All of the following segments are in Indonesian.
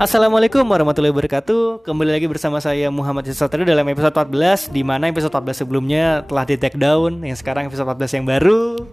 Assalamualaikum warahmatullahi wabarakatuh Kembali lagi bersama saya Muhammad Satrio dalam episode 14 di mana episode 14 sebelumnya telah di take down Yang sekarang episode 14 yang baru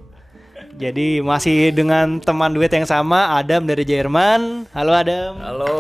Jadi masih dengan teman duet yang sama Adam dari Jerman Halo Adam Halo.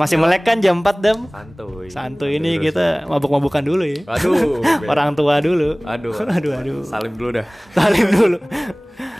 Masih melek kan jam 4 Dam? Santuy. Santuy ini kita mabuk-mabukan dulu ya Aduh. Orang tua dulu Aduh. Aduh aduh Salim dulu dah. Salim dulu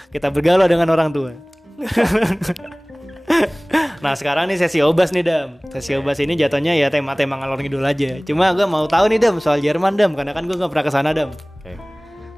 Kita bergaul dengan orang tua Nah sekarang nih sesi obas nih Dam Sesi obas ini jatuhnya ya tema-tema ngalor ngidul aja. Cuma gue mau tahu nih Dam soal Jerman Dam Karena kan gue gak pernah ke sana Dam.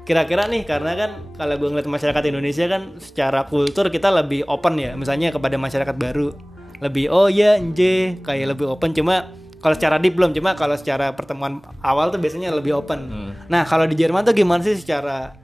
Kira-kira nih karena kan kalau gue ngeliat masyarakat Indonesia kan secara kultur kita lebih open ya Misalnya kepada masyarakat baru. Lebih oh ya nje kayak lebih open. Cuma kalau secara deep belum. Cuma kalau secara pertemuan awal tuh biasanya lebih open. Hmm. Nah kalau di Jerman tuh gimana sih secara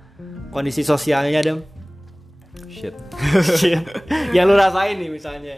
kondisi sosialnya Dam? Shit. yang lu rasain nih misalnya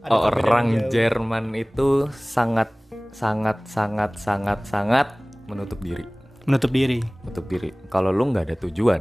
Ada perbedaan Orang. Jerman itu sangat sangat sangat sangat sangat menutup diri. menutup diri Menutup diri. Kalau lu nggak ada tujuan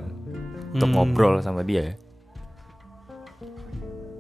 untuk Hmm. ngobrol sama dia,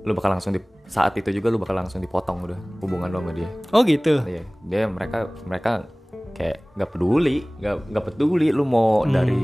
lu bakal langsung di saat itu juga lu bakal langsung dipotong udah hubungan lu sama dia. oh gitu Iya, dia mereka mereka kayak nggak peduli, nggak nggak peduli lu mau dari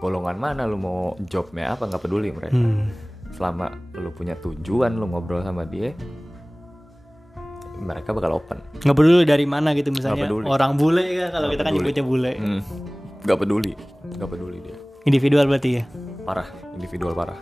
golongan mana, lu mau jobnya apa nggak peduli mereka. Hmm. Selama lu punya tujuan, lu ngobrol sama dia, mereka bakal open. nggak peduli dari mana gitu misalnya orang bule ya kalau kita kan peduli. nyebutnya bule Hmm, nggak peduli, nggak peduli dia. individual berarti ya Parah, individual parah.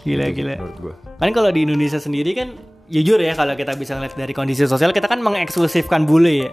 gila Itu gila Menurut gua. kan kalau di Indonesia sendiri kan jujur ya kalau kita bisa ngeliat dari kondisi sosial kita kan mengeksklusifkan bule ya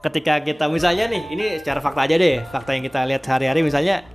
ketika kita misalnya nih ini secara fakta aja deh fakta yang kita lihat sehari-hari misalnya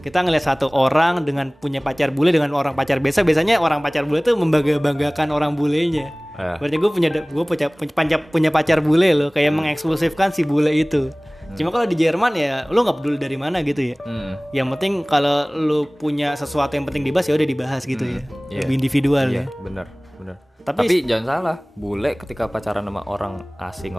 kita ngeliat satu orang dengan punya pacar bule dengan orang pacar biasa biasanya orang pacar bule tuh membangga-banggakan orang bulenya. Eh. berarti gue punya gue punya punya, punya pacar bule loh kayak mengeksklusifkan si bule itu. Cuma kalau di Jerman ya lu nggak peduli dari mana gitu ya. Hmm, yang penting kalau lu punya sesuatu yang penting dibahas ya udah dibahas gitu ya. Iya. lebih individual Iya, ya. bener, bener. Tapi- Tapi, jangan salah, bule ketika pacaran sama orang asing,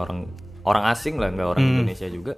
orang orang asing lah, nggak orang Indonesia juga,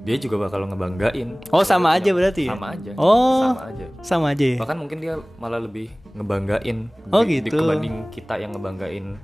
dia juga bakal ngebanggain. oh sama aja berarti ya Sama aja. oh Sama aja. sama aja ya Bahkan mungkin dia malah lebih ngebanggain Oh, di- gitu. dibanding kita yang ngebanggain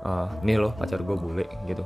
eh, nih loh pacar gue bule gitu.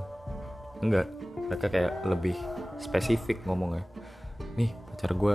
Enggak, mereka kayak lebih spesifik ngomongnya. Nih pacar gue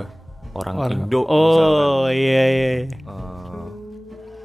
orang, Indo misalkan. oh iya iya Eh,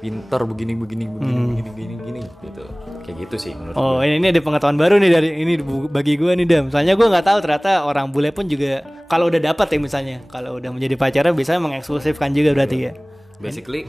pintar begini begini begini begini begini begini gitu. Kayak gitu sih menurut Hmm. Oh ini, ini ada pengetahuan baru nih dari ini bagi gue nih dam. Soalnya gue nggak tahu ternyata orang bule pun juga kalau udah dapat ya misalnya kalau udah menjadi pacarnya bisa mengeksklusifkan juga berarti ya. basically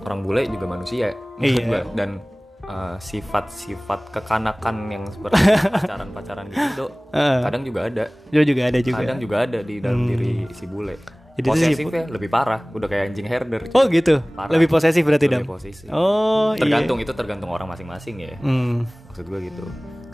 orang bule juga manusia Iya. gua. dan uh, sifat-sifat kekanakan yang seperti pacaran-pacaran Indo Heeh. kadang juga ada juga ada juga. kadang juga ada di dalam diri si bule Jadi itu si posesifnya lebih parah udah kayak anjing herder Oh gitu. Parah. Lebih posesif berarti. Lebih posesif. Oh tergantung itu tergantung orang masing-masing ya iya. Hmm. maksud gua gitu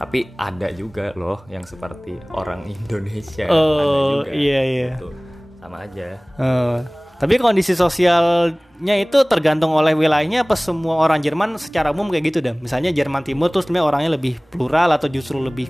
tapi ada juga loh yang seperti orang Indonesia ada Oh juga iya iya. Tuh, sama aja Oh. Tapi kondisi sosialnya itu tergantung oleh wilayahnya apa semua orang Jerman secara umum kayak gitu dam. Misalnya Jerman Timur tuh sebenarnya orangnya lebih plural atau justru lebih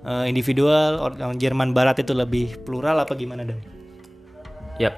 eh, individual. Orang Jerman Barat itu lebih plural apa gimana dam? Yap,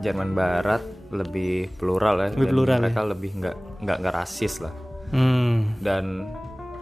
Jerman Barat lebih plural ya. Lebih plural mereka lebih nggak nggak nggak rasis lah Hmm. dan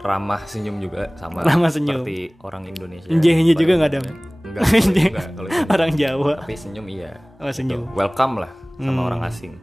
ramah senyum juga sama Ramah senyum. seperti orang Indonesia. Njeh-njeh juga nggak dam? Enggak, enggak kalau. Orang Jawa. Tapi senyum iya. Oh senyum. Hmm. Welcome lah sama orang asing.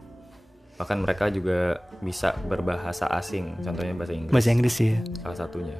Bahkan mereka juga bisa berbahasa asing, contohnya bahasa Inggris Bahasa Inggris ya. salah satunya.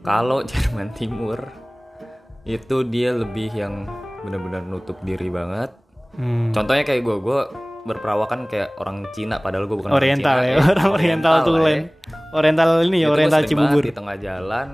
Kalau Jerman Timur itu dia lebih yang benar-benar nutup diri banget Hmm. Contohnya kayak gue, gue berperawakan kayak orang Cina padahal gue bukan Oriental orang ya, Cina, orang Oriental lah tulen. Oriental ini ya, Oriental Cibubur. di tengah jalan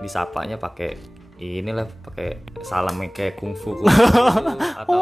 disapanya pakai inilah pakai salamnya kayak kungfu kungfu gitu, atau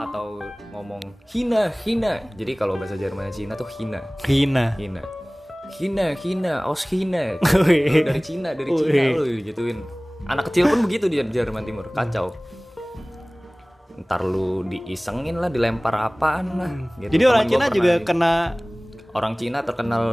atau ngomong hina hina. Jadi kalau bahasa Jerman Cina tuh hina Hina. hina hina hina aus hina dari Cina dari. Cina lu gituin anak kecil pun begitu di Jerman Timur kacau ntar lu diisengin lah dilempar apaan lah gitu. Hmm. Jadi orang Temen Cina juga di- kena orang Cina terkenal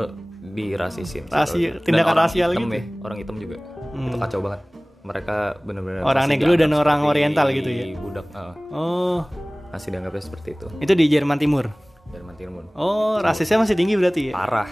dirasisin Rasi- Dan tindakan rasial hitam gitu. ya, orang hitam juga itu kacau banget mereka benar-benar Orang negro dan orang oriental gitu ya? budak eh, Oh, masih dianggapnya seperti itu itu di Jerman Timur. Jerman Timur Oh, rasisnya masih tinggi berarti ya? parah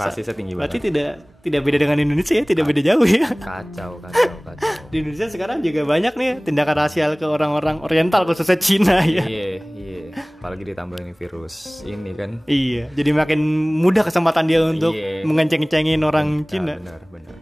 rasisnya tinggi banget. Berarti tidak tidak beda dengan Indonesia ya, tidak beda jauh ya. Kacau, kacau, kacau. Di Indonesia sekarang juga banyak nih tindakan rasial ke orang-orang Oriental khususnya Cina ya. Iya, iya. Apalagi ditambah ini virus ini kan. Iya, jadi makin mudah kesempatan dia untuk Iya. mengenceng-cengin orang Nah, Cina. benar, benar.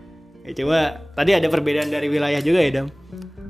Ya, coba tadi ada perbedaan dari wilayah juga ya, Dam.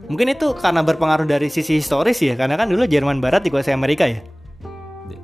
Mungkin itu karena berpengaruh dari sisi historis ya, karena kan dulu Jerman Barat dikuasai Amerika ya.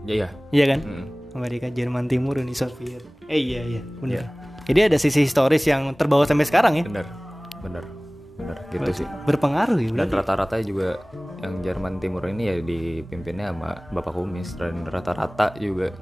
Ya, ya. Iya kan? Mm. Amerika, Jerman Timur, Uni Soviet. Eh iya iya, benar. Jadi ada sisi historis yang terbawa sampai sekarang ya. Benar. Benar. Benar, gitu sih. Berpengaruh ya. Dan berarti. rata-rata juga yang Jerman Timur ini ya dipimpinnya sama Bapak Kumis dan rata-rata juga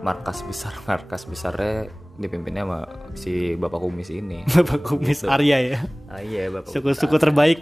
markas besar markas besarnya dipimpinnya sama si Bapak Kumis ini. Bapak Kumis Arya ya. Ah iya Bapak. Suku-suku terbaik.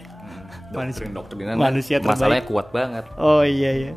Doktrin doktrinan manusia terbaik. masalahnya kuat banget. Oh iya iya.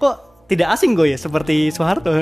Kok tidak asing gue ya seperti Soeharto?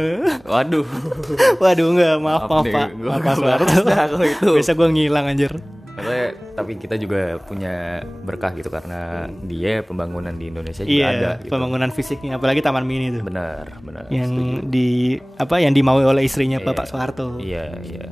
Waduh. Waduh enggak, maaf maaf, nih, Pak. Maaf Pak Soeharto. kalau itu. Biasa gue ngilang anjir. Katanya, tapi kita juga punya berkah gitu karena dia pembangunan di Indonesia juga Iya, ada gitu. pembangunan fisiknya apalagi Taman Mini itu. Benar, benar. Yang di apa yang dimaui oleh istrinya Bapak Soeharto. Iya, iya.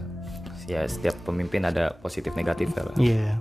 Ya setiap pemimpin ada positif negatif lah. Iya.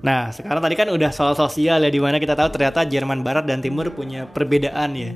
Nah, sekarang tadi kan udah soal sosial ya di mana kita tahu ternyata Jerman Barat dan Timur punya perbedaan ya.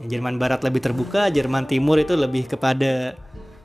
Jerman Barat lebih terbuka, Jerman Timur itu lebih kepada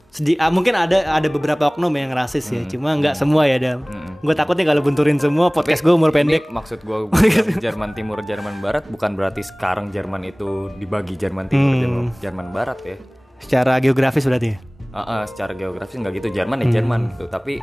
sedi ah, mungkin ada ada beberapa oknum yang rasis ya, cuma nggak semua ya, Dam. Gue takut nih kalau bunturin semua podcast gue umur pendek. Ini maksud gue Jerman Timur, Jerman Barat bukan berarti sekarang Jerman itu dibagi Jerman Timur, Hmm. Jerman, Jerman Barat ya. Secara geografis berarti. Ah, ah, secara geografis nggak gitu Jerman ya Jerman gitu, tapi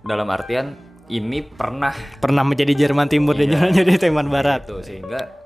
dalam artian ini pernah Pernah menjadi Jerman Timur dan jangan jadi Jerman Barat. gitu sehingga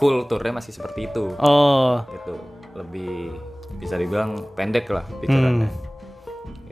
kulturnya masih seperti itu. Oh, gitu. Lebih bisa dibilang pendek lah pikirannya.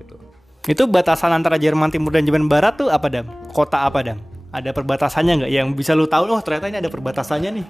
Gitu. Itu batasan antara Jerman Timur dan Jerman Barat tuh apa, Dam? Kota apa, Dam? Ada perbatasannya nggak? Yang bisa lu tahu? Oh, ternyata ini ada perbatasannya nih.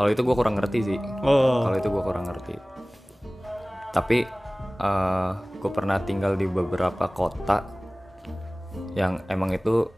kalau itu gue kurang ngerti sih. Oh, kalau itu gue kurang ngerti. Tapi gue pernah tinggal di beberapa kota yang emang itu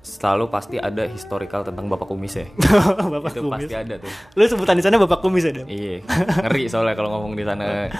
selalu pasti ada historical tentang bapak kumis ya Bapak itu Kumis. pasti ada tuh Lu sebutan di sana Bapak Kumis ya, iya ngeri soalnya kalau ngomong di sana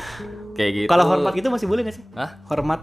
kayak gitu Kalau hormat gitu masih boleh gak sih? Hah? Hormat.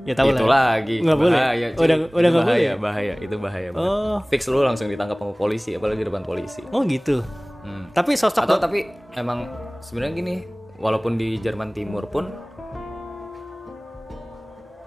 Ya tahu itu lah. lagi Nggak boleh? bahaya, cuy. Udah- udah nggak bahaya, boleh? bahaya itu bahaya banget. Oh. fix lu langsung ditangkap sama polisi apalagi di depan polisi Oh gitu. Hmm. Tapi sosok atau tapi emang sebenarnya gini walaupun di Jerman Timur pun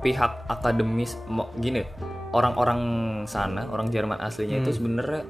pihak akademis gini orang-orang sana orang Jerman aslinya Hmm. itu sebenarnya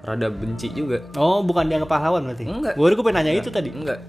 rada benci juga Oh, bukan dianggap pahlawan berarti? Enggak. Gue gue pengen nanya itu tadi. enggak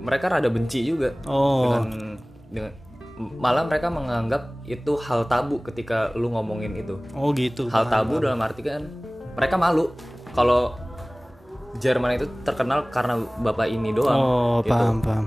mereka rada benci juga Oh. dengan dengan malah mereka menganggap itu hal tabu ketika lu ngomongin itu Oh gitu. hal tabu dalam arti kan mereka malu kalau Jerman itu terkenal karena bapak ini doang Oh, gitu. paham, paham.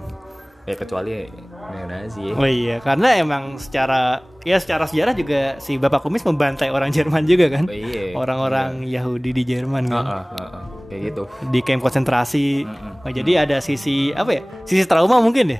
ya kecuali neonazi ya. Oh iya, karena emang secara ya secara sejarah juga si Bapak Kumis membantai orang Jerman juga kan. Oh, iya Orang-orang Yahudi di Jerman kan. Ah, ah, ah, kayak gitu Di camp konsentrasi. Oh, jadi ada sisi apa ya? Sisi trauma mungkin ya.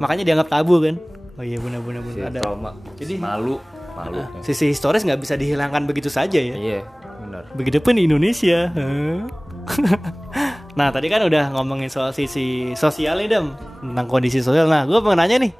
Makanya dianggap tabu kan. Oh iya benar benar ada. trauma jadi malu malu Sisi historis nggak bisa dihilangkan begitu saja ya. iya benar Begitupun di Indonesia. Hah? nah tadi kan udah ngomongin soal sisi sosial nih Dam tentang kondisi sosial. Nah gue pengen nanya nih,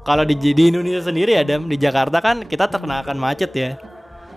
kalau di, di Indonesia sendiri ya Dam di Jakarta kan kita terkena akan macet ya.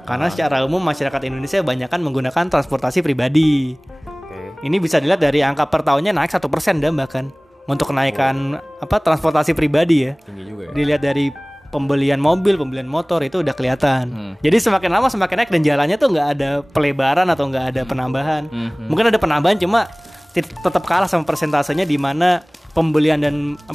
Karena secara umum masyarakat Indonesia banyak kan menggunakan transportasi pribadi. oke Ini bisa dilihat dari angka per tahunnya naik satu persen Dam bahkan untuk kenaikan apa transportasi pribadi ya. tinggi juga ya Dilihat dari pembelian mobil, pembelian motor itu udah kelihatan. Hmm. Jadi semakin lama semakin naik dan jalannya tuh nggak ada pelebaran atau nggak ada penambahan. Hmm. Mungkin ada penambahan cuma tetap kalah sama persentasenya di mana pembelian dan apa,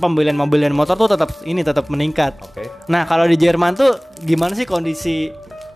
pembelian mobil dan motor tuh tetap ini tetap meningkat. oke Nah kalau di Jerman tuh gimana sih kondisi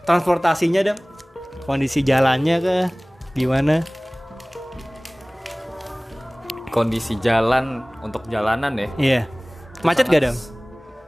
transportasinya dam? Kondisi jalannya ke gimana? kondisi jalan untuk jalanan ya Iya. Macet gak dam?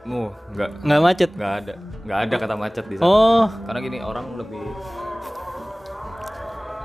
mu nggak Nggak macet. nggak ada nggak ada kata macet di sana Oh, karena gini orang lebih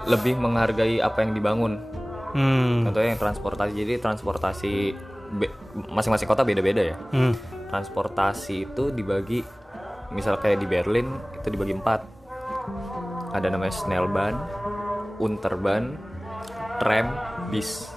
lebih menghargai apa yang dibangun hmm, contohnya yang transportasi jadi transportasi masing-masing kota beda-beda ya hmm. transportasi itu dibagi misal kayak di Berlin itu dibagi empat ada namanya Schnellbahn, Unterbahn, tram, bis.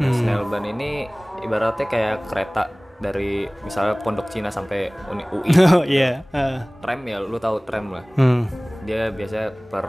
Nah, Schnellbahn ini ibaratnya kayak kereta dari misalnya Pondok Cina sampai Uni UI Oh iya. eh. tram ya lu tahu tram lah Hmm. dia biasanya per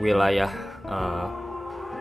wilayah eh,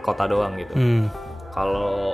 kota doang gitu Hmm. kalau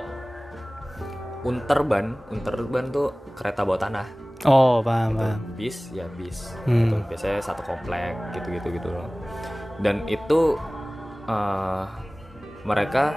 Unterban Unterban tuh kereta bawah tanah Oh, paham, paham. bis ya bis Hmm. gitu. biasanya satu komplek gitu gitu gitu loh dan itu eh, mereka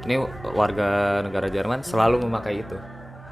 ini warga negara Jerman selalu memakai itu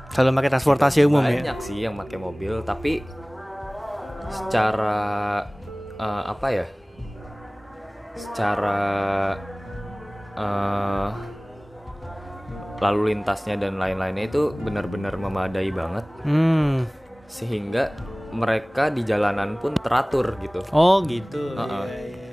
Selalu pakai transportasi umum ya. banyak sih yang pakai mobil tapi secara eh, apa ya secara eh, lalu lintasnya dan lain-lainnya itu benar-benar memadai banget Hmm. sehingga mereka di jalanan pun teratur gitu Oh, gitu. Heeh. Iya, iya.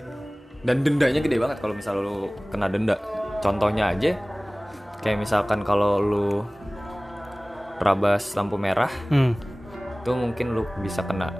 dan dendanya gede banget kalau misal lu kena denda contohnya aja kayak misalkan kalau lu rabas lampu merah Hmm. itu mungkin lu bisa kena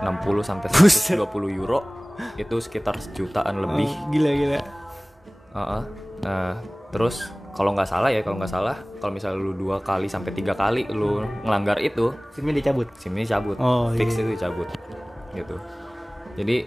60 sampai Buset. 120 euro itu sekitar sejutaan lebih Oh, gila gila. Heeh. Nah terus kalau nggak salah ya kalau nggak salah kalau misal lu dua kali sampai tiga kali lu ngelanggar itu SIM-nya dicabut. SIM-nya cabut Oh, fix itu dicabut gitu. Jadi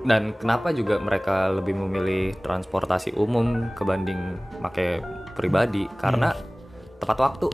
dan kenapa juga mereka lebih memilih transportasi umum kebanding pakai pribadi? Karena tepat waktu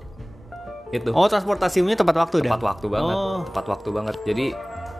itu Oh, transportasi umumnya tepat waktu dah. tepat waktu banget. Oh. tepat waktu banget. Jadi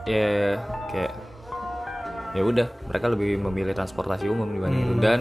ya kayak ya udah mereka lebih memilih transportasi umum dibanding Hmm. itu. Dan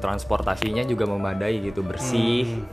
transportasinya juga memadai gitu bersih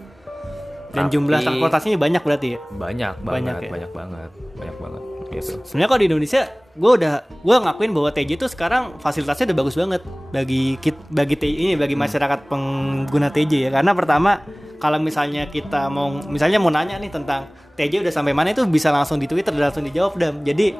Dan jumlah transportasinya banyak berarti ya. banyak banget Banyak banyak, ya? banget banyak banget gitu Sebenarnya kalau di Indonesia, gue udah gue ngakuin bahwa TJ itu sekarang fasilitasnya udah bagus banget bagi kit, bagi TJ ini bagi masyarakat pengguna TJ ya. Karena pertama kalau misalnya kita mau misalnya mau nanya nih tentang TJ udah sampai mana itu bisa langsung di Twitter dan langsung dijawab dam. Jadi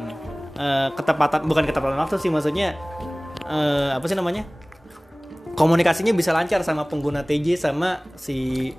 eh, ketepatan bukan ketepatan waktu sih maksudnya eh, apa sih namanya? Komunikasinya bisa lancar sama pengguna TJ sama si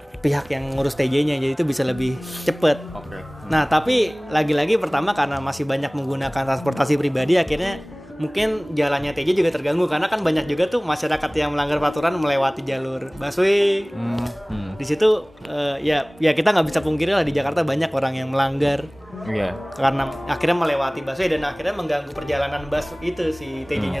pihak yang ngurus TJ-nya jadi itu bisa lebih cepet. oke Nah, tapi lagi-lagi pertama karena masih banyak menggunakan transportasi pribadi akhirnya mungkin jalannya TJ juga terganggu karena kan banyak juga tuh masyarakat yang melanggar peraturan melewati jalur busway. hmm, hmm. Di situ eh, ya ya kita nggak bisa pungkiri lah di Jakarta banyak orang yang melanggar iya karena akhirnya melewati busway dan akhirnya mengganggu perjalanan bus itu si TJ-nya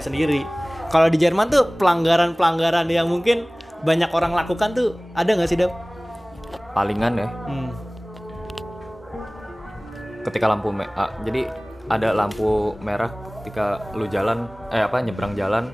sendiri. Kalau di Jerman tuh pelanggaran-pelanggaran yang mungkin banyak orang lakukan tuh ada nggak sih, Dap? palingan ya Hmm. ketika lampu me- ah, jadi ada lampu merah ketika lu jalan eh apa nyebrang jalan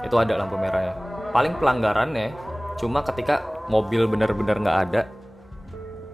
itu ada lampu merahnya. Paling pelanggarannya cuma ketika mobil bener-bener nggak ada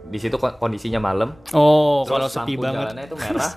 di situ kon- kondisinya malam. Oh, terus kalau sepi lampu banget. jalannya itu merah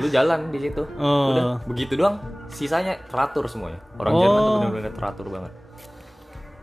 lu jalan di situ. Oh. udah begitu doang. Sisanya teratur semuanya. Orang Oh. Jerman tuh bener-bener teratur banget.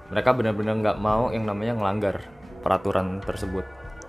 Mereka bener-bener nggak mau yang namanya ngelanggar peraturan tersebut.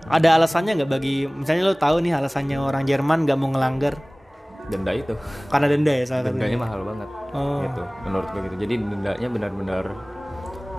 Ada alasannya nggak bagi misalnya lo tahu nih alasannya orang Jerman nggak mau ngelanggar denda itu karena denda ya salah dendanya mahal banget Oh. gitu menurut gue gitu jadi dendanya benar-benar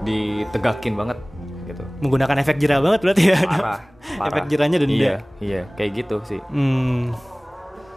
ditegakin banget gitu Menggunakan efek jerah banget berarti ya. parah, parah. efek jerahnya denda. iya iya kayak gitu sih Hmm.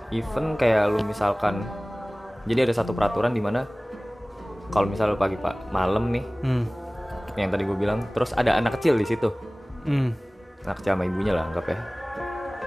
even kayak lu misalkan jadi ada satu peraturan di mana kalau misal lu pagi pak malam nih Hmm. yang tadi gue bilang terus ada anak kecil di situ Hmm. anak kecil sama ibunya lah anggap ya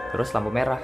terus lampu merah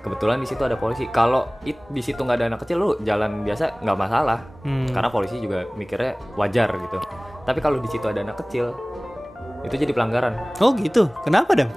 kebetulan di situ ada polisi kalau it di situ nggak ada anak kecil lu jalan biasa nggak masalah Hmm. karena polisi juga mikirnya wajar gitu tapi kalau di situ ada anak kecil itu jadi pelanggaran Oh gitu. Kenapa dam?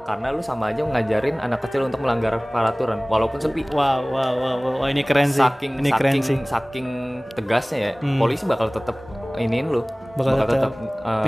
karena lu sama aja ngajarin anak kecil untuk melanggar peraturan walaupun sepi Wow, wow, wow, wow. Wah, ini keren sih. saking ini keren saking sih. saking tegasnya ya Hmm. polisi bakal tetap iniin lu Bakal tetap uh,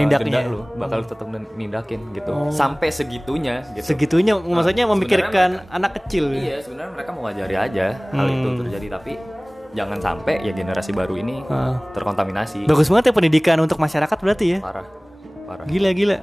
lu bakal tetap nindakin gitu Oh. sampai segitunya gitu Segitunya maksudnya sebenarnya memikirkan anak kecil. Iya, sebenarnya mereka mau ngajari aja hal itu Hmm. terjadi tapi jangan sampai ya generasi baru ini Ah. terkontaminasi. Bagus banget ya pendidikan untuk masyarakat berarti ya. Parah. Parah. Gila gila.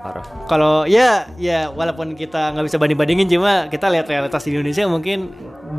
Parah. Kalau ya ya walaupun kita nggak bisa banding bandingin cuma kita lihat realitas di Indonesia mungkin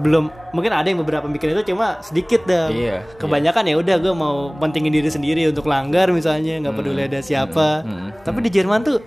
belum mungkin ada yang beberapa mikir itu cuma sedikit dah. Iya, Kebanyakan ya udah gue mau pentingin diri sendiri untuk langgar misalnya nggak peduli ada siapa. hmm, Tapi di Jerman tuh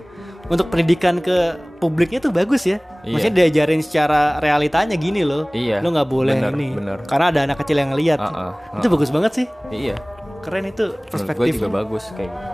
untuk pendidikan ke publiknya tuh bagus ya. Iya. Maksudnya diajarin secara realitanya gini loh. Iya, Lo nggak boleh bener, ini. bener. Karena ada anak kecil yang lihat. Ah, ah, Itu bagus banget sih. Iya. Keren itu Menurut gue perspektif. juga bagus kayak gitu.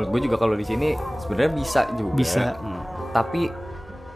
Menurut gue juga kalau di sini sebenarnya bisa juga. Bisa. Tapi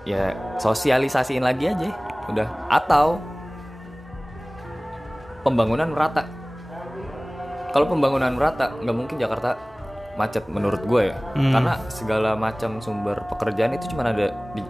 ya sosialisasiin lagi aja. Udah. Atau pembangunan merata. Kalau pembangunan merata nggak mungkin Jakarta macet menurut gue ya. Hmm. karena segala macam sumber pekerjaan itu cuma ada di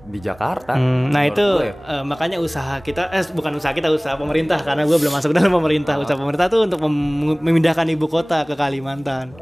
di Jakarta. Hmm, nah itu ya. eh, makanya usaha kita eh bukan usaha kita usaha pemerintah. Karena gue belum masuk dalam pemerintah. Usaha pemerintah tuh untuk mem- memindahkan ibu kota ke Kalimantan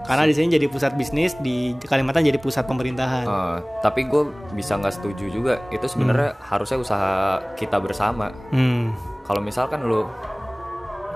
karena di sini jadi pusat bisnis di Kalimantan jadi pusat pemerintahan. Eh, tapi gue bisa nggak setuju juga. Itu sebenarnya harusnya usaha kita bersama. Hmm. kalau misalkan lu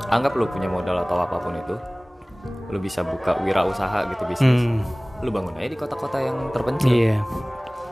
anggap lu punya modal atau apa pun itu lu bisa buka wirausaha gitu bisnis. Hmm. lu bangun aja di kota-kota yang terpencil. Iya.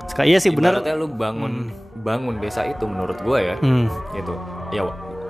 Seka- iya sih benar Ibaratnya lu bangun bangun desa itu menurut gue ya hmm. gitu. Ya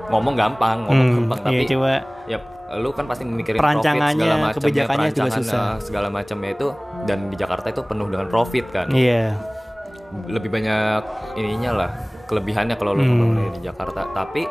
ngomong gampang ngomong Hmm, gampang iya tapi coba. ya lu kan pasti memikirin Perancangannya, profit segala macamnya kebijakannya juga susah. eh, segala macamnya itu dan di Jakarta itu penuh dengan profit kan iya lebih banyak ininya lah kelebihannya kalau Hmm. lu ngebangun di Jakarta tapi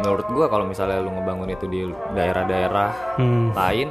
menurut gua kalau misalnya lu ngebangun itu di daerah-daerah hmm. lain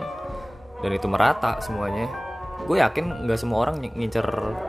dan itu merata semuanya gue yakin nggak semua orang ng- ngincer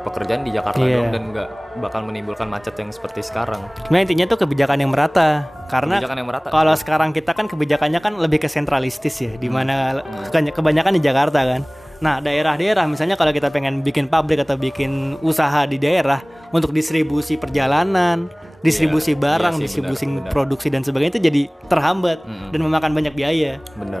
pekerjaan di Jakarta Iya. dong dan nggak bakal menimbulkan macet yang seperti sekarang. Sebenarnya intinya tuh kebijakan yang merata karena kebijakan yang merata. kalau sekarang kita kan kebijakannya kan lebih ke sentralistis ya di mana kebany- kebanyakan di Jakarta kan nah daerah-daerah misalnya kalau kita pengen bikin pabrik atau bikin usaha di daerah untuk distribusi perjalanan distribusi Iya, barang iya sih, distribusi benar, benar. produksi dan sebagainya itu jadi terhambat dan memakan banyak biaya bener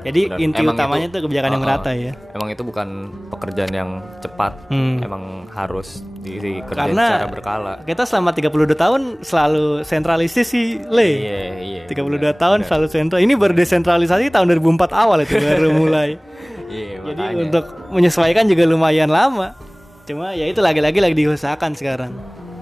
jadi bener. inti Emang utamanya itu- kebijakan yang uh-uh. merata ya emang itu bukan pekerjaan yang cepat Hmm. emang harus di, dikerjain Karena- secara berkala kita selama 32 tahun selalu sentralistis sih le iya iya 32 tahun selalu sentral. Ini baru desentralisasi tahun 2004 awal itu baru mulai. Iya Jadi makanya. untuk menyesuaikan juga lumayan lama. Cuma ya itu lagi-lagi lagi diusahakan sekarang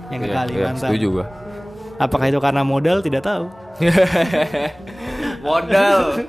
yang ke Iya, iya, Kalimantan. setuju gua Apakah itu karena modal tidak tahu. modal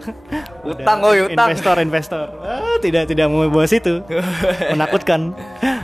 utang oh utang Investor investor. Ah, tidak tidak mau bahas itu. Menakutkan.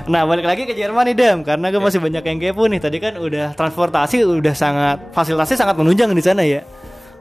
Nah, balik lagi ke Jerman nih Dam karena gue masih banyak yang kepo nih. Tadi kan udah transportasi udah sangat fasilitasnya sangat menunjang di sana ya.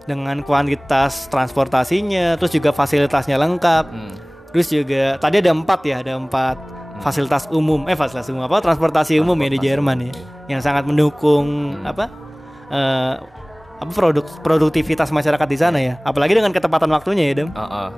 Dengan kuantitas transportasinya, terus juga fasilitasnya lengkap. Hmm. Terus juga tadi ada empat ya, ada empat fasilitas umum, eh fasilitas umum apa? Transportasi umum ya di Jerman ya, yang sangat mendukung apa? eh, apa produk produktivitas masyarakat di sana ya. Apalagi dengan ketepatan waktunya ya, Dem. Uh-uh.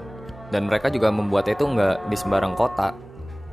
dan mereka juga membuatnya itu nggak di sembarang kota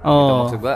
gitu Oh, maksud gua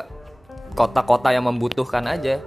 kota-kota yang membutuhkan aja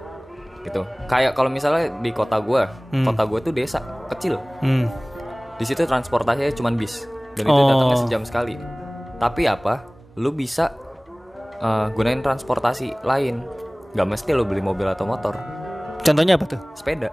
gitu kayak kalau misalnya di kota gua kota gua tuh desa kecil hmm. di situ transportasinya cuma bis dan itu Oh. datangnya sejam sekali tapi apa lu bisa uh, gunain transportasi lain nggak mesti lu beli mobil atau motor Contohnya apa tuh? sepeda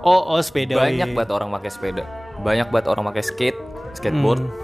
Oh, oh sepeda. banyak iya. banget orang pakai sepeda banyak banget orang pakai skate skateboard Hmm.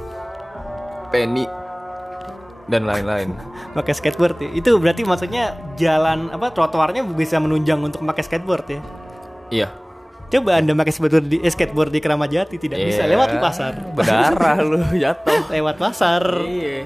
penny dan lain-lain pakai skateboard ya. Itu berarti maksudnya jalan apa trotoarnya bisa menunjang untuk pakai skateboard ya. iya Coba Anda pakai skateboard di eh, skateboard di Keramat Jati tidak bisa Iya. lewat di pasar. berdarah lu jatuh lewat pasar. iya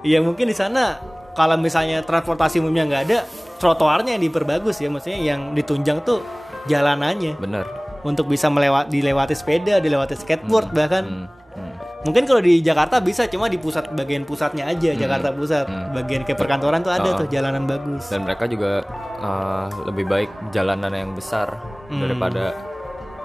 Iya mungkin di sana kalau misalnya transportasi umumnya nggak ada, trotoarnya yang diperbagus ya, maksudnya yang ditunjang tuh jalanannya bener untuk bisa melewati dilewati sepeda, dilewati skateboard bahkan. Hmm, hmm. Mungkin kalau di Jakarta bisa cuma di pusat bagian pusatnya aja, Jakarta Pusat. Bagian kayak perkantoran tuh ada tuh jalanan bagus. dan mereka juga uh, lebih baik jalanan yang besar Hmm. daripada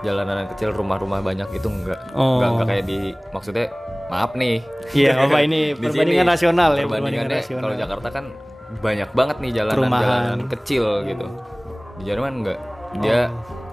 jalanan kecil rumah-rumah banyak itu enggak Oh. enggak enggak kayak di maksudnya maaf nih Iya, apa ini Di perbandingan sini, rasional ya, perbandingan perbandingannya rasional. kalau Jakarta kan banyak banget nih Perumahan. jalanan-jalanan kecil gitu di Jerman enggak dia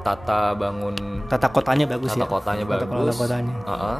tata bangun Tata kotanya bagus tata ya. kotanya Tata bagus kota kotanya. Uh-uh.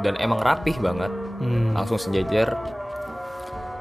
dan emang rapih banget Hmm. langsung sejajar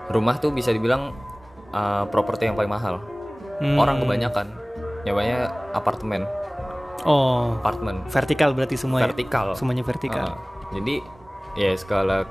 rumah tuh bisa dibilang uh, properti yang paling mahal Hmm. orang kebanyakan nyawanya apartemen Oh, apartemen vertikal berarti semua ya? vertikal Semuanya vertikal. Uh, jadi ya segala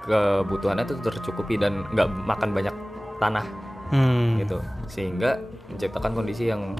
kebutuhannya tuh tercukupi dan nggak makan banyak tanah Hmm. gitu sehingga menciptakan kondisi yang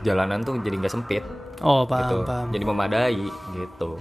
jalanan tuh jadi nggak sempit Oh, paham, gitu paham. jadi memadai gitu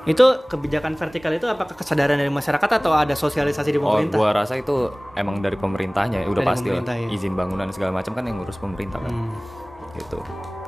Itu kebijakan vertikal itu apakah kesadaran dari masyarakat atau ada sosialisasi di Oh, pemerintah? gua rasa itu emang dari pemerintahnya, udah Dari pasti lah. ya. Izin bangunan segala macam kan yang ngurus pemerintah kan. Hmm. Gitu.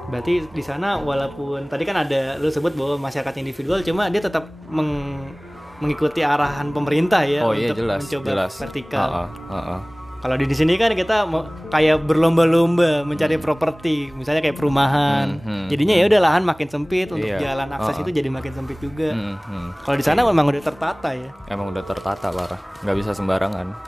Berarti di sana walaupun tadi kan ada lu sebut bahwa masyarakat individual cuma dia tetap meng- mengikuti arahan pemerintah ya oh iya untuk jelas, mencoba jelas. vertikal. Ha-ha, ha-ha. Kalau di sini kan kita mau kayak berlomba-lomba mencari properti, misalnya kayak perumahan. Hmm, hmm, Jadinya ya udah lahan makin sempit untuk Iya. jalan akses Oh. itu jadi makin sempit juga. Hmm, hmm. Kalau di sana memang udah tertata ya. Emang udah tertata parah, nggak bisa sembarangan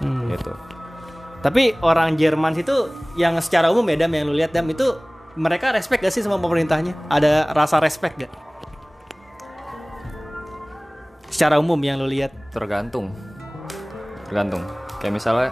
Hmm. gitu. Tapi orang Jerman itu yang secara umum ya Dam yang lu lihat Dam itu mereka respect gak sih sama pemerintahnya? Ada rasa respect gak? Secara umum yang lu lihat. Tergantung, tergantung. Kayak misalnya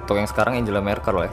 untuk yang sekarang Angela Merkel ya,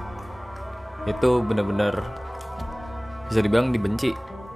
itu bener-bener bisa dibilang dibenci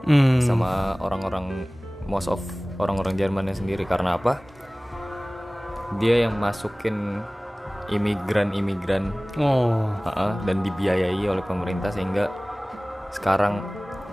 Hmm. sama orang-orang most of orang-orang Jermannya sendiri karena apa? Dia yang masukin imigran-imigran Oh. Heeh, dan dibiayai oleh pemerintah sehingga sekarang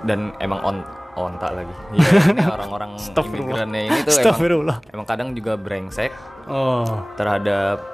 dan emang on onta lagi. Iya, ini orang-orang imigrannya ini tuh emang, emang kadang juga brengsek Oh. terhadap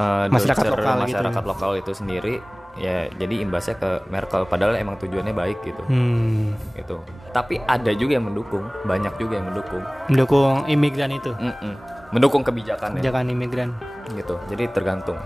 uh, Masyarakat lokal gitu masyarakat lokal itu sendiri. Ya, jadi imbasnya ke Merkel padahal emang tujuannya baik gitu. Hmm. Gitu. Tapi ada juga yang mendukung, banyak juga yang mendukung. Mendukung imigran itu. Mm-mm. Mendukung kebijakannya Kebijakan imigran. gitu. Jadi tergantung.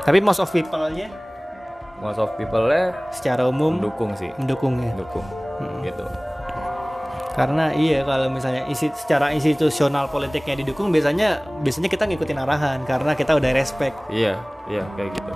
Tapi most of people-nya Most of people-nya secara umum mendukung sih. mendukung ya. Mendukung. Gitu. Karena iya kalau misalnya isi secara institusional politiknya didukung biasanya biasanya kita ngikutin arahan karena kita udah respect. Iya, iya kayak gitu.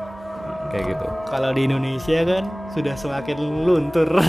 Kayak gitu. Kalau di Indonesia kan sudah semakin luntur.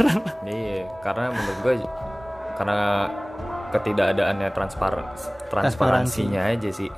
Iya, karena menurut gue karena ketidakadaannya transparan transparansinya aja sih.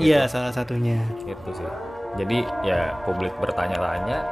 Iya, salah satunya. Gitu sih. Jadi ya publik bertanya-tanya,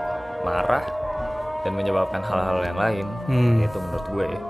marah dan menyebabkan hal-hal yang lain. Hmm. Itu menurut gue. ya.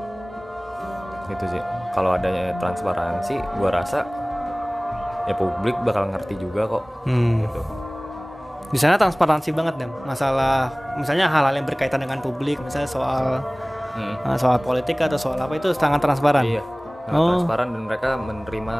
Gitu sih. Kalau adanya transparansi, gue rasa ya publik bakal ngerti juga kok. Hmm. Gitu. Di sana transparansi banget deh. Masalah misalnya hal-hal yang berkaitan dengan publik, misalnya soal Hmm. uh, soal politik atau soal apa itu sangat transparan. Iya, sangat Oh. transparan dan mereka menerima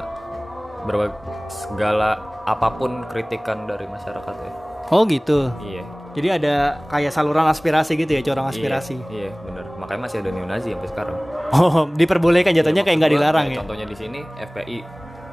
berbagai segala apa pun kritikan dari masyarakat ya. Oh gitu. Iya. Jadi ada kayak saluran aspirasi gitu ya, corong aspirasi. Iya, iya bener. Makanya masih ada neonazi sampai sekarang. Oh, diperbolehkan jatuhnya kayak nggak dilarang ya. Contohnya di sini FPI.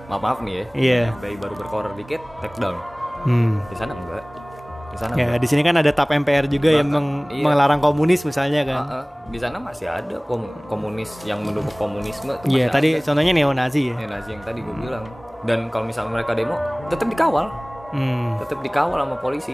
Maaf maaf nih ya. Iya. FPI baru berkoar dikit, take down. Hmm. Di sana enggak. Di sana Ya, di sini kan ada TAP MPR juga yang meng- iya. melarang komunis misalnya kan. enggak. Heeh. di sana masih ada kom- komunis yang mendukung komunisme. Iya, masih tadi ada. contohnya neo-Nazi ya. Neonazi yang tadi gue bilang. Dan kalau misalnya mereka demo, tetap dikawal, Hmm. tetap dikawal sama polisi.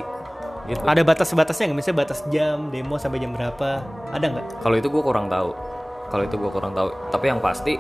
Gitu. Ada batas-batasnya nggak? Misalnya batas jam demo sampai jam berapa? Ada nggak? Kalau itu gue kurang tahu. Kalau itu gue kurang tahu. Tapi yang pasti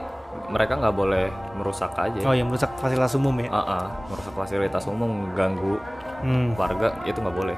mereka nggak boleh merusak aja. Oh, yang merusak fasilitas umum ya. Ah, ah, merusak fasilitas umum, ganggu Hmm. warga itu nggak boleh.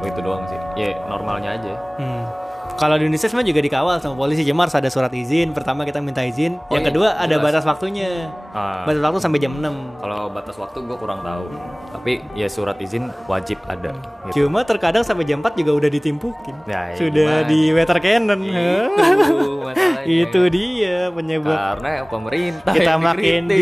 Begitu doang sih. Ya normalnya aja. Hmm. Kalau di Indonesia sebenarnya juga dikawal sama polisi, cuma harus ada surat izin. Pertama kita minta izin, Oh yang iya, kedua ada jelas. batas waktunya. Ah, Batas waktu sampai jam 6. kalau batas waktu gue kurang tahu. Tapi ya surat izin wajib ada. Gitu. Cuma terkadang sampai jam 4 juga udah ditimpukin. Ya, ya Sudah gimana? di water cannon. Itu. Itu dia penyebab Karena pemerintah kita makin dikritik.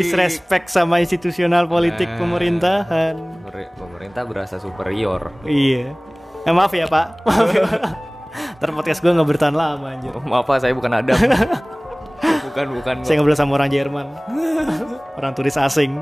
disrespect sama institusional politik Nah. pemerintahan. Pemer- Pemerintah berasa superior. Iya. Eh, maaf ya Pak. Maaf ya, Pak. Ntar podcast gue nggak bertahan lama anjir. Oh, maaf Pak, saya bukan Adam. bukan bukan. Saya ngobrol sama orang Jerman. orang turis asing.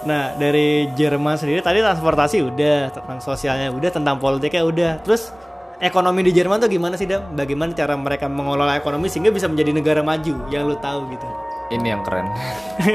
Nah, dari Jerman sendiri tadi transportasi udah, tentang sosialnya udah, tentang politiknya udah. Terus ekonomi di Jerman tuh gimana sih, Dam? Bagaimana cara mereka mengelola ekonomi sehingga bisa menjadi negara maju yang lu tahu gitu. Ini yang keren.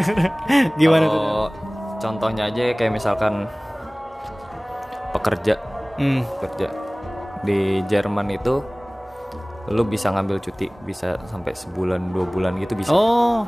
gimana tuh? Dam? Contohnya aja kayak misalkan pekerja Hmm. kerja di Jerman itu lu bisa ngambil cuti bisa sampai sebulan dua bulan gitu bisa. Oh,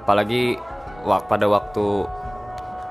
apalagi wak- pada waktu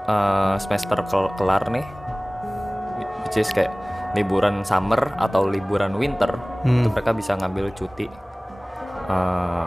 uh, semester kel- kelar nih which is kayak liburan summer atau liburan winter Hmm. itu mereka bisa ngambil cuti uh,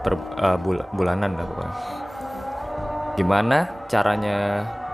per uh, bul- bulanan lah pokoknya. Gimana caranya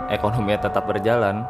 ekonominya tetap berjalan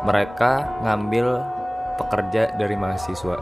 mereka ngambil pekerja dari mahasiswa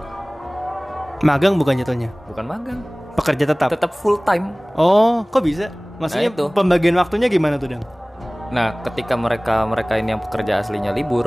magang bukan jatuhnya. bukan magang Pekerja tetap. tetap full time Oh, kok bisa? Maksudnya Nah, itu. pembagian waktunya gimana tuh, Dam? Nah, ketika mereka mereka ini yang pekerja aslinya libur,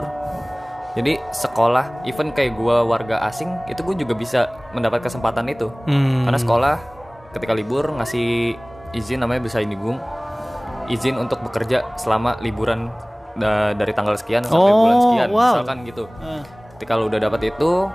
jadi sekolah, even kayak gua warga asing, itu gue juga bisa mendapat kesempatan itu. Hmm. Karena sekolah ketika libur ngasih izin namanya bisa indigung, izin untuk bekerja selama liburan da- dari tanggal sekian sampai bulan Oh, sekian wow. misalkan gitu Ah. Ketika lu udah dapat itu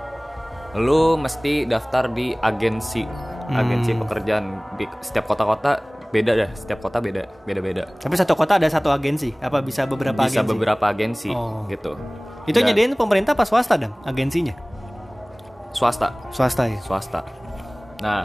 lu mesti daftar di agensi agensi Hmm. pekerjaan di setiap kota-kota beda dah setiap kota beda beda-beda Tapi satu kota ada satu agensi. Apa bisa beberapa bisa agensi? beberapa agensi Oh. gitu Itu Dan nyediain pemerintah apa swasta dong agensinya? swasta Swasta ya. swasta nah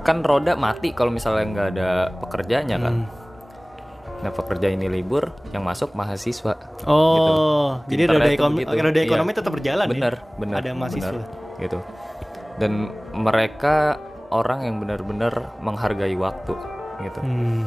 kan roda mati kalau misalnya nggak ada pekerjaannya kan Hmm. Nah pekerja ini libur yang masuk mahasiswa Oh, jadi Pinternya roda tuh ekonomi, begitu. roda Iya. ekonomi tetap berjalan bener ya. bener Ada mahasiswa. bener, gitu dan mereka orang yang benar-benar menghargai waktu gitu Hmm.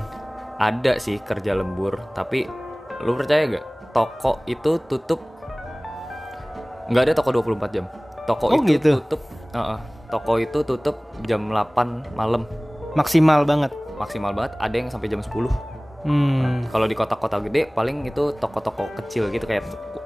ada sih kerja lembur tapi lu percaya gak toko itu tutup nggak ada toko 24 jam toko Oh, itu gitu? tutup uh-uh. toko itu tutup jam 8 malam Maksimal banget. maksimal banget ada yang sampai jam 10 Hmm. kalau di kota-kota gede paling itu toko-toko kecil gitu kayak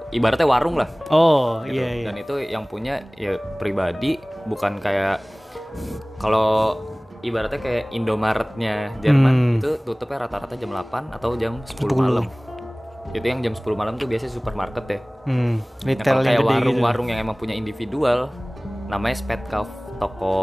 ibaratnya warung lah Oh, gitu. iya iya. Dan itu yang punya ya pribadi bukan kayak kalau ibaratnya kayak Indomaretnya Jerman Hmm. itu tutupnya rata-rata jam 8 atau jam 10, 10. malam. Itu yang jam 10 malam tuh biasanya supermarket ya. Hmm. Nah, Retail kalau kayak gitu. warung-warung yang emang punya individual namanya Spetkauf toko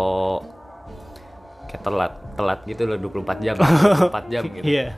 kayak telat telat gitu loh 24 jam 24 jam gitu. Iya.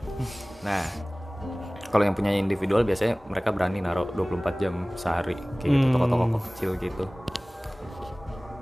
Nah, kalau yang punya individual biasanya mereka berani naruh 24 jam sehari kayak gitu Hmm. toko-toko kecil gitu.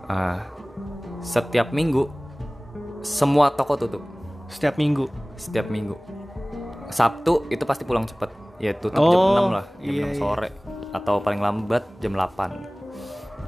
Ah, setiap minggu semua toko tutup Setiap minggu. setiap minggu. Sabtu itu pasti pulang cepet ya tutup jam Oh, 6 lah jam iya, 6 iya. sore atau paling lambat jam 8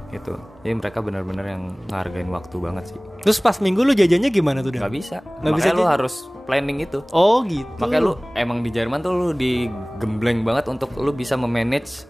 gitu jadi mereka benar-benar yang ngehargain waktu banget sih Terus pas minggu lu jajannya gimana tuh, Dan? nggak bisa bisa makanya lu aja? harus planning itu Oh, gitu. Makanya lu emang di Jerman tuh lu digembleng banget untuk lu bisa memanage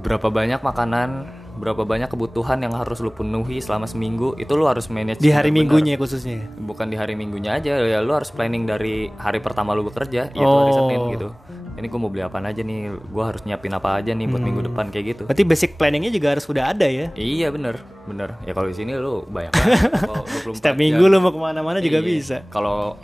berapa banyak makanan, berapa banyak kebutuhan yang harus lu penuhi selama seminggu. Itu lu harus manage di hari minggunya khususnya. Bukan di hari minggunya aja ya lu harus planning dari hari pertama lu bekerja, yaitu hari Oh. Senin gitu. Ini gue mau beli apa aja nih, gue harus nyiapin apa aja nih buat Hmm. minggu depan kayak gitu. Berarti basic planningnya juga harus udah ada ya. Iya bener, bener. Ya kalau di sini lu banyak banget. Kalau 24 Setiap jam. minggu lu mau ke mana-mana juga Iya. bisa. Kalau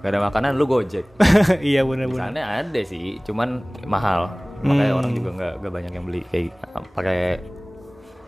gak ada makanan lu gojek. iya Di benar-benar. sana ada sih, cuman mahal. Makanya Hmm. orang juga nggak banyak yang beli kayak pakai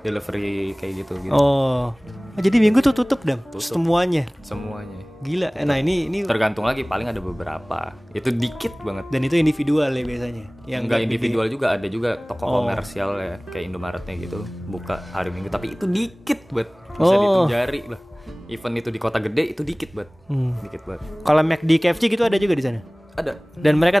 delivery kayak gitu gitu. Oh. Ah, jadi minggu tuh tutup dam semuanya. Semuanya. Gila. Eh, Nah, ini ini Tergantung lagi paling ada beberapa. Itu dikit banget. dan itu individual ya biasanya. Yang Enggak individual juga ada juga toko Oh. komersial ya kayak Indomaretnya gitu buka hari Minggu tapi itu dikit buat bisa Oh. dihitung jari lah. Event itu di kota gede itu dikit banget. Hmm. Dikit banget. Kalau McD KFC gitu ada juga di sana. Ada. Dan mereka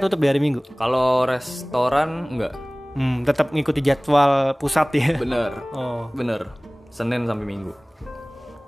tutup di hari Minggu. Kalau restoran enggak. Hmm, tetap ngikuti jadwal pusat ya. Bener. Oh. Bener. Senin sampai Minggu.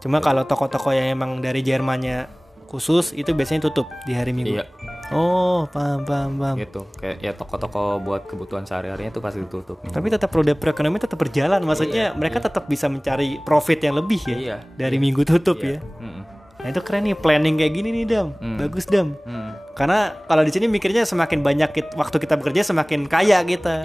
Cuma kalau toko-toko yang emang dari Jermannya khusus itu biasanya tutup di hari Minggu. Iya. Oh, paham paham paham. gitu kayak ya toko-toko buat kebutuhan sehari-harinya itu pasti ditutup Tapi tetap roda perekonomian tetap berjalan. Maksudnya mereka tetap bisa mencari profit yang lebih ya. Iya, Dari minggu tutup ya. Mm-mm. Nah itu keren nih planning kayak gini nih Dam. Bagus Dam. Hmm. Karena kalau di sini mikirnya semakin banyak kit- waktu kita bekerja semakin kaya kita.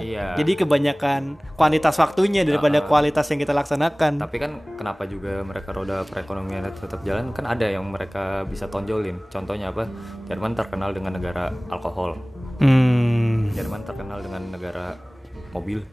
Iya. Jadi kebanyakan kuantitas waktunya daripada kualitas yang kita laksanakan. tapi kan kenapa juga mereka roda perekonomian tetap jalan kan ada yang mereka bisa tonjolin contohnya apa Jerman terkenal dengan negara alkohol Hmm. Jerman terkenal dengan negara mobil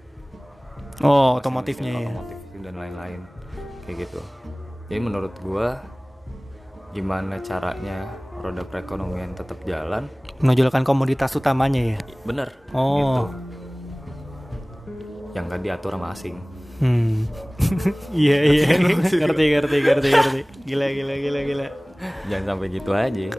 Oh, otomotifnya ya. otomotif dan lain-lain kayak gitu jadi menurut gua gimana caranya roda perekonomian tetap jalan Menonjolkan komoditas utamanya ya. bener Oh. gitu yang gak diatur sama asing Hmm. Iya iya. ngerti ngerti ngerti ngerti. Gila gila gila gila. jangan sampai gitu aja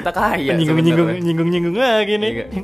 kita kaya nyinggung nyinggung nyinggung nyinggung lagi nih. Iya.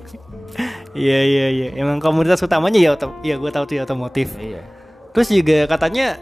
Iya iya iya. Emang komoditas utamanya ya ya gue tahu tuh ya otomotif. iya Terus juga katanya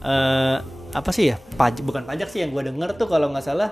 eh apa sih ya? Pajak bukan pajak sih yang gue denger tuh kalau nggak salah.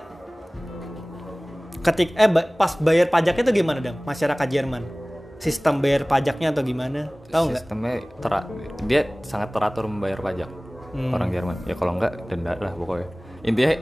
Ketik eh pas bayar pajaknya tuh gimana dong masyarakat Jerman. Sistem bayar pajaknya atau gimana? Tahu nggak? Sistemnya tera- dia sangat teratur membayar pajak Hmm. orang Jerman. Ya kalau enggak denda lah pokoknya. Intinya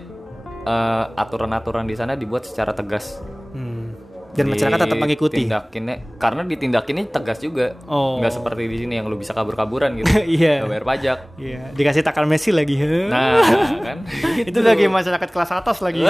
eh, aturan-aturan di sana dibuat secara tegas. Hmm. Dan masyarakat tetap mengikuti Ditindakinnya- karena ditindakinnya tegas juga Oh. nggak seperti di sini yang lu bisa kabur-kaburan gitu Iya. nggak bayar pajak Iya, dikasih takal Messi lagi. heh. nah kan itu lagi masyarakat kelas atas lagi.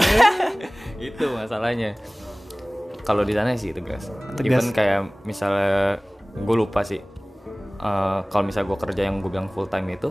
itu masalahnya kalau di sana sih tegas. Tegas. Even kayak misalnya gue lupa sih. eh, kalau misalnya gue kerja yang gue bilang full time itu,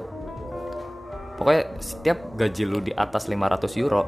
pokoknya setiap gaji lu di atas 500 euro,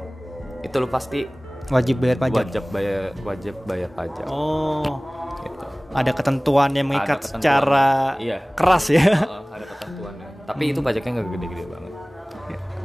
itu lu pasti Wajib bayar pajak. wajib bayar wajib bayar pajak. Oh, Gitu. ada ketentuan yang mengikat ketentuan. secara Iya. keras ya. Heeh, ada ketentuannya. Tapi itu pajaknya nggak gede-gede banget.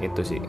Itu sih.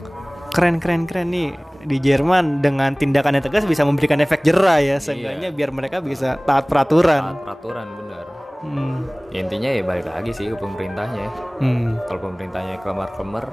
Keren keren keren nih di Jerman dengan tindakan yang tegas bisa memberikan efek jerah ya seenggaknya biar mereka bisa taat peraturan. Taat peraturan benar. Hmm. Ya, intinya ya balik lagi sih ke pemerintahnya. Hmm. Kalau pemerintahnya kelemar-kelemar,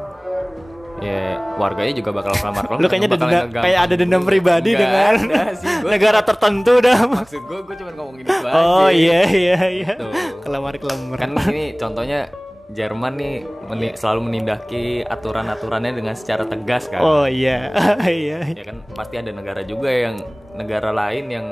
ya warganya juga bakal kelemar-kelemar. Lu kayaknya ada dendam, kayak ada dendam pribadi Nggak dengan ada sih, gua negara tertentu dah. Maksud gue, gue cuma ngomongin itu aja. Oh iya iya iya. Tuh. Kelamar kelamar. Kan ini contohnya Jerman nih meni- selalu menindaki aturan-aturannya dengan secara tegas kan. Oh iya iya. Ya kan pasti ada negara juga yang negara lain yang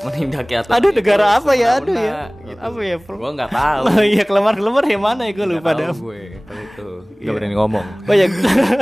menindaki aturan. Aduh itu negara apa ya? Aduh ya. Gitu. Apa ya? Bro? Gue nggak tahu. Oh iya kelamar kelamar yang mana ya gue Nggak lupa dah. gue kalau itu. Iya. Gak berani ngomong. Oh ya,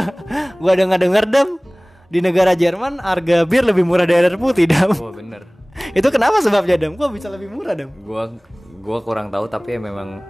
gua ada nggak denger dam di negara Jerman harga bir lebih murah dari air putih dam. Oh bener. Itu kenapa sebabnya dam? Gua bisa lebih murah dam. Gua gua kurang tahu tapi ya memang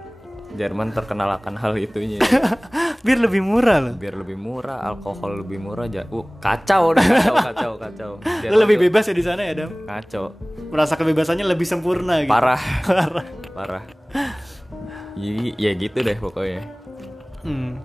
Jerman terkenal akan hal itunya. bir lebih murah loh. Biar lebih murah, alkohol lebih murah aja. Uh, kacau udah kacau kacau kacau. Jerman lebih tuh bebas ya di sana ya dam. kacau. Merasa kebebasannya lebih sempurna gitu. Parah, Parah. parah. Jadi ya gitu deh pokoknya. Hmm.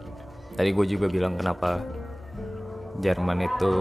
Tadi gue juga bilang kenapa Jerman itu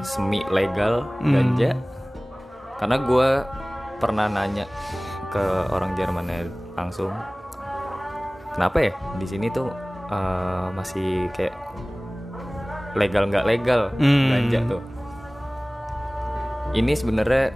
semi legal ganja. Karena gue pernah nanya ke orang Jermannya langsung, kenapa ya di sini tuh eh, masih kayak legal nggak legal Hmm. ganja tuh. Ini sebenarnya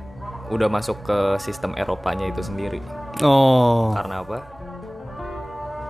udah masuk ke sistem Eropanya itu sendiri. Oh. Karena apa?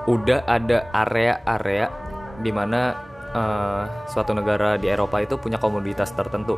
Udah ada area-area di mana eh, suatu negara di Eropa itu punya komoditas tertentu.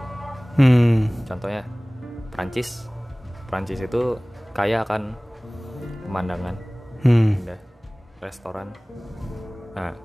Hmm. Contohnya Prancis. Prancis itu kaya akan pemandangan, Hmm. indah, restoran. Nah,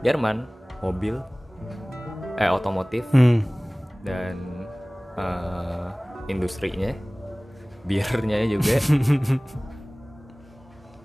Jerman mobil, eh otomotif Hmm. dan eh, industrinya, birnya juga.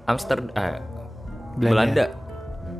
Amsterdam, eh, Belanda.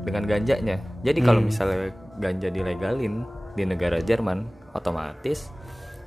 dengan ganjanya. Jadi kalau misalnya ganja dilegalin di negara Jerman, otomatis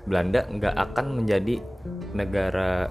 Belanda nggak akan menjadi negara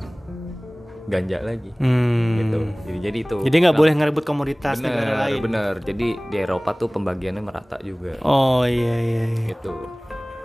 ganja lagi. Hmm. Gitu. Jadi jadi itu. Jadi nggak boleh ngerebut komoditas negara bener, lain. bener. Jadi di Eropa tuh pembagiannya merata juga. Oh iya iya. iya. Gitu.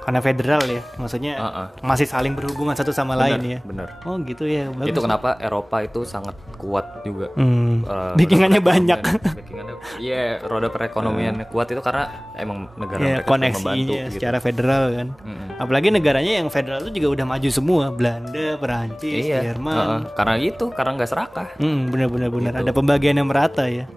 Karena federal ya, maksudnya Ah, ah. masih saling berhubungan satu sama lain ya. Bener. Oh gitu ya. Bagus. Itu kenapa Eropa itu sangat kuat juga. Hmm. Eh, Backingannya roda banyak. perekonomian- backingannya iya roda perekonomiannya kuat itu karena emang negara ya mereka sudah membantu koneksinya gitu. secara federal kan. Mm-mm. Apalagi negaranya yang federal itu juga udah maju semua, Belanda, Perancis, iya Jerman. heeh. karena itu karena nggak serakah Hmm, benar-benar benar. Gitu. Ada pembagian yang merata ya.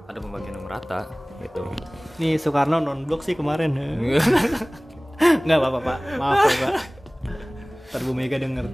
ada pembagian yang merata gitu Nih Soekarno non blok sih kemarin. Nggak apa-apa pak, maaf ya pak. Ntar Bu Mega denger.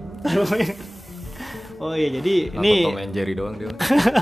Oh iya jadi Nonton ini Tom and Jerry doang dia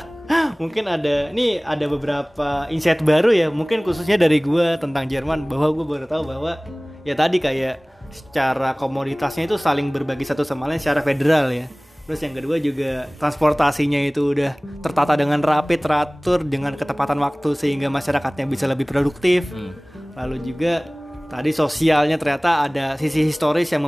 mungkin ada nih ada beberapa insight baru ya mungkin khususnya dari gua tentang Jerman bahwa gue baru tahu bahwa ya tadi kayak secara komoditasnya itu saling berbagi satu sama lain secara federal ya terus yang kedua juga transportasinya itu udah tertata dengan rapi teratur dengan ketepatan waktu sehingga masyarakatnya bisa lebih produktif Hmm. lalu juga tadi sosialnya ternyata ada sisi historis yang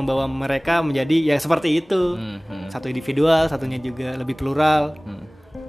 membawa mereka menjadi ya seperti itu Hmm, hmm, satu individual satunya juga lebih plural hmm.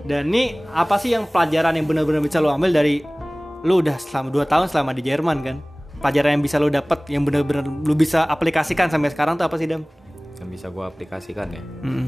dan ini apa sih yang pelajaran yang benar-benar bisa lo ambil dari lu udah selama 2 tahun selama di Jerman kan? Pelajaran yang bisa lo dapat yang benar-benar lu bisa aplikasikan sampai sekarang tuh apa sih Dam? yang bisa gua aplikasikan ya Hmm,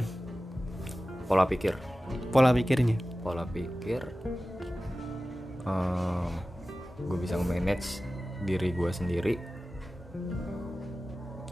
pola pikir pola pikirnya. pola pikir gue bisa manage diri gue sendiri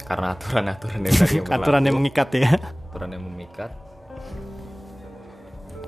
karena aturan-aturan yang tadi yang Aturan yang mengikat ya. aturan yang memikat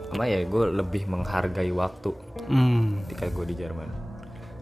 sama ya gue lebih menghargai waktu Hmm. ketika gue di Jerman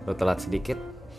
lo telat sedikit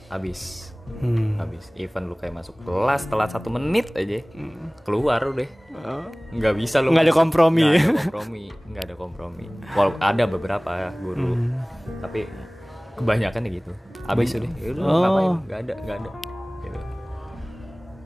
habis Hmm. habis even lu kayak masuk kelas telat satu menit aja keluar udah nggak bisa lu Hmm. Nggak ada kompromi nggak ya? ada kompromi nggak ada kompromi walaupun ada beberapa guru Hmm. tapi kebanyakan ya gitu habis udah ya Oh. ngapain nggak ada nggak ada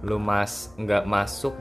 lu mas nggak masuk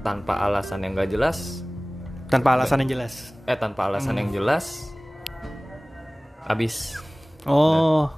tanpa alasan yang nggak jelas tanpa alasan yang jelas. eh tanpa alasan Hmm. yang jelas habis Oh,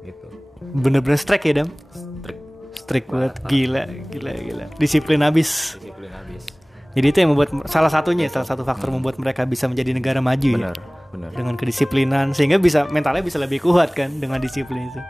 gitu bener-bener strike ya, Dam? Strict Strict banget, gila, gila, gila. Disiplin habis. disiplin habis Jadi itu yang membuat salah satunya, salah satu faktor membuat mereka bisa menjadi negara maju ya. benar benar Dengan kedisiplinan sehingga bisa mentalnya bisa lebih kuat kan dengan disiplin itu.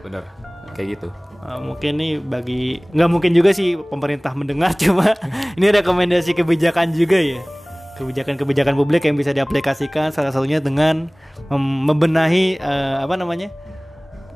benar kayak gitu Uh, mungkin nih bagi nggak mungkin juga sih pemerintah mendengar cuma ini rekomendasi kebijakan juga ya. Kebijakan-kebijakan publik yang bisa diaplikasikan salah satunya dengan mem- membenahi eh, apa namanya?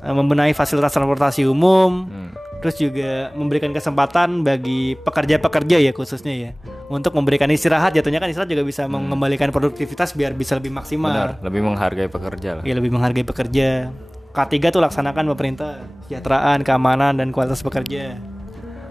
Eh, membenahi fasilitas transportasi umum Hmm. terus juga memberikan kesempatan bagi pekerja-pekerja ya khususnya ya untuk memberikan istirahat. Jatuhnya kan istirahat juga bisa mengembalikan produktivitas biar bisa lebih maksimal. Benar lebih menghargai pekerja lah. Ya lebih menghargai pekerja. K3 tuh laksanakan pemerintah kesejahteraan, keamanan dan kualitas pekerja.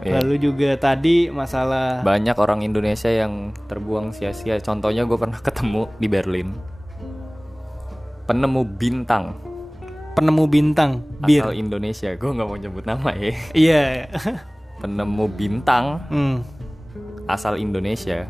Iya. Lalu juga tadi masalah banyak orang Indonesia yang terbuang sia-sia contohnya gue pernah ketemu di Berlin penemu bintang penemu bintang bir. asal Indonesia gue nggak mau nyebut nama ya Iya. penemu bintang hmm. asal Indonesia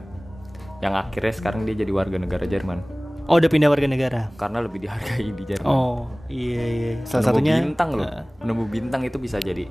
yang akhirnya sekarang dia jadi warga negara Jerman Oh udah pindah warga negara. karena lebih dihargai di Jerman. Oh iya iya. Salah Penemu satunya bintang loh. eh, Penemu bintang itu bisa jadi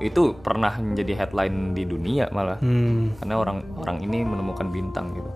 itu pernah menjadi headline di dunia malah. Hmm. Karena orang orang ini menemukan bintang gitu.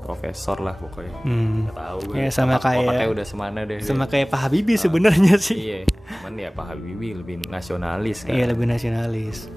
Profesor lah pokoknya. Hmm. Nggak tahu gue. Ya, sama Otak- kayak- otaknya udah semana deh. Sama kayak Pak Habibie sebenarnya sih. Iya, cuman ya Pak Habibie lebih nasionalis kan. Iya lebih nasionalis.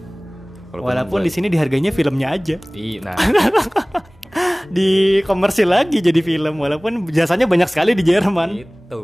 Walaupun Walaupun di sini dihargainya filmnya aja. Iya, nah Di komersil lagi jadi film walaupun jasanya banyak sekali di Jerman. itu.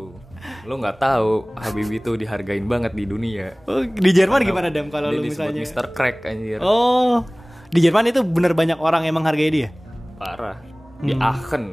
Lo nggak tahu Habibie itu dihargain banget di dunia. Oh, di Jerman gimana Dam kalau lu misalnya? Mr. Crack anjir. Oh, di Jerman itu bener banyak orang yang menghargai dia. Parah. Di Hmm. Aachen.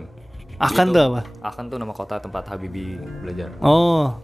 Itu- tuh apa? Aachen tuh nama kota tempat Habibie belajar. Oh,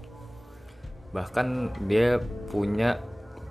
Bahkan dia punya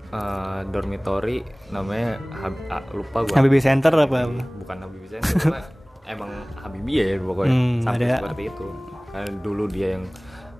eh, dormitory namanya Hab- ah, lupa gua. Habibie Center apa? Bukan Habibie Center, cuma emang Habibie ya pokoknya Hmm, sampai ada. seperti itu. Karena dulu dia yang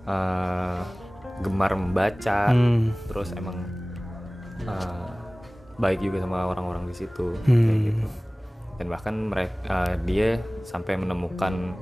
eh, gemar membaca, Hmm. terus emang eh, baik juga sama orang-orang di situ Hmm. kayak gitu. Dan bahkan mereka dia sampai menemukan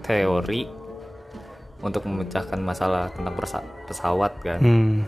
teori untuk memecahkan masalah tentang pesawat kan Hmm.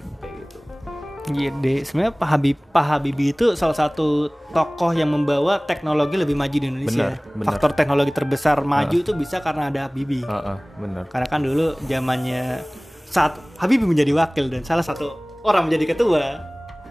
Gitu. Iya. Sebenarnya Pak Habib Pak Habibie itu salah satu tokoh yang membawa teknologi lebih maju di Indonesia. Benar, benar. Faktor teknologi terbesar maju itu bisa karena ada Habibie. Heeh, bener. Karena kan dulu zamannya saat Habibie menjadi wakil dan salah satu orang menjadi ketua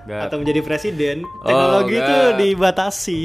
Nggak. atau menjadi presiden, teknologi itu nggak. dibatasi.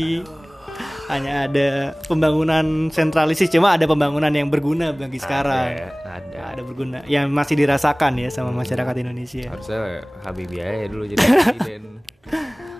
Hanya ada pembangunan sentralisis, cuma ada pembangunan yang berguna bagi sekarang. Ada, ada. Ada berguna yang masih dirasakan ya sama masyarakat Indonesia. Harusnya Habibie aja dulu jadi presiden.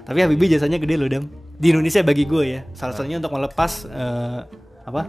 Tapi Habibie jasanya gede loh, Dam. Di Indonesia bagi gue ya. Salah satunya untuk melepas eh, apa?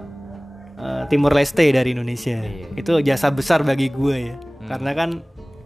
Eh, Timur Leste dari Indonesia. Iya. Itu jasa besar bagi gue ya. Karena kan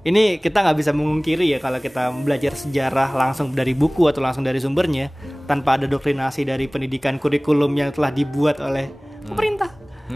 ini kita nggak bisa memungkiri ya kalau kita belajar sejarah langsung dari buku atau langsung dari sumbernya tanpa ada doktrinasi dari pendidikan kurikulum yang telah dibuat oleh pemerintah.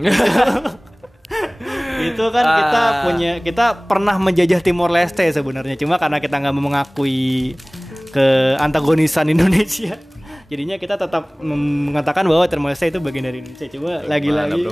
itu kan kita Ah. punya kita pernah menjajah Timor Leste sebenarnya cuma karena kita nggak mau mengakui ke antagonisan Indonesia jadinya kita tetap mengatakan bahwa Timor Leste itu bagian dari Indonesia Mana, lagi-lagi?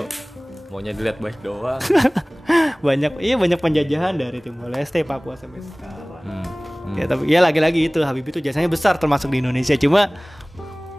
Maunya dilihat baik doang. banyak iya banyak penjajahan dari Timor Leste Papua sampai sekarang Hmm, hmm. ya tapi ya lagi-lagi itu Habibie itu jasanya besar termasuk di Indonesia cuma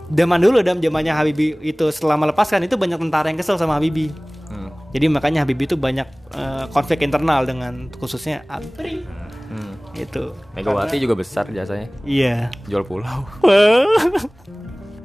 zaman dulu dalam zamannya Habibie itu setelah melepaskan itu banyak tentara yang kesel sama Habibie Hmm, jadi makanya Habibie itu banyak eh, konflik internal dengan khususnya ABRI hmm. itu. Megawati juga besar jasanya. Iya. Jual pulau.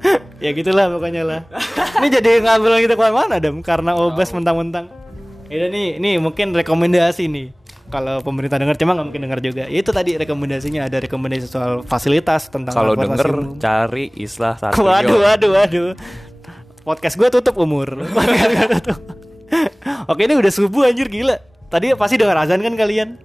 ya gitulah pokoknya lah. ini jadi ngambil kita ke mana-mana dam karena obes mentang-mentang. Ini nih, ini mungkin rekomendasi nih. Kalau pemerintah dengar cuma nggak mungkin dengar juga. Ya, Itu tadi rekomendasinya ada rekomendasi soal fasilitas tentang Kalau denger cari Islah satu. Waduh, waduh, waduh. Podcast gue tutup umur. Podcast gua tutup. Oke, ini udah subuh anjir gila. Tadi pasti dengar azan kan kalian?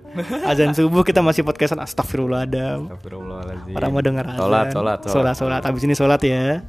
Azan subuh kita masih podcastan astagfirullahaladzim. Astagfirullahaladzim. Orang mau denger azan. Sholat, sholat, sholat, sholat. Abis ini sholat ya.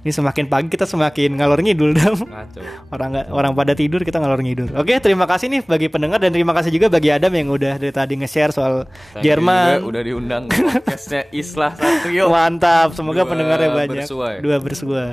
Ini semakin pagi kita semakin ngalor ngidul dong. Ngaco. Orang nggak orang pada tidur kita ngalor ngidul. Oke, terima kasih nih bagi pendengar dan terima kasih juga bagi Adam yang udah dari tadi nge-share soal Thank Jerman. juga udah diundang podcastnya Islah yuk. Mantap, semoga Dua pendengarnya banyak. bersua ya? Dua bersua.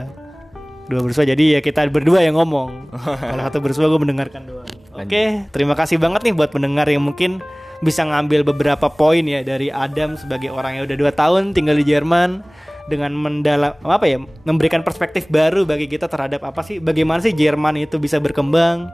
Dua bersua jadi ya kita berdua yang ngomong. Kalau satu bersua gue mendengarkan doang. Oke terima kasih banget nih buat pendengar yang mungkin bisa ngambil beberapa poin ya dari Adam sebagai orang yang udah dua tahun tinggal di Jerman dengan mendalam apa ya memberikan perspektif baru bagi kita terhadap apa sih bagaimana sih Jerman itu bisa berkembang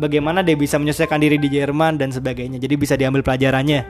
bagaimana dia bisa menyesuaikan diri di Jerman dan sebagainya. Jadi bisa diambil pelajarannya.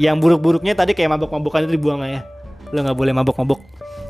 Yang buruk-buruknya tadi kayak mabok-mabokan itu dibuang ya? Lo nggak boleh mabok-mabok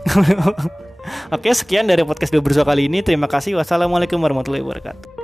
Oke, sekian dari podcast Dua Bersua kali ini. Terima kasih. Wassalamualaikum warahmatullahi wabarakatuh.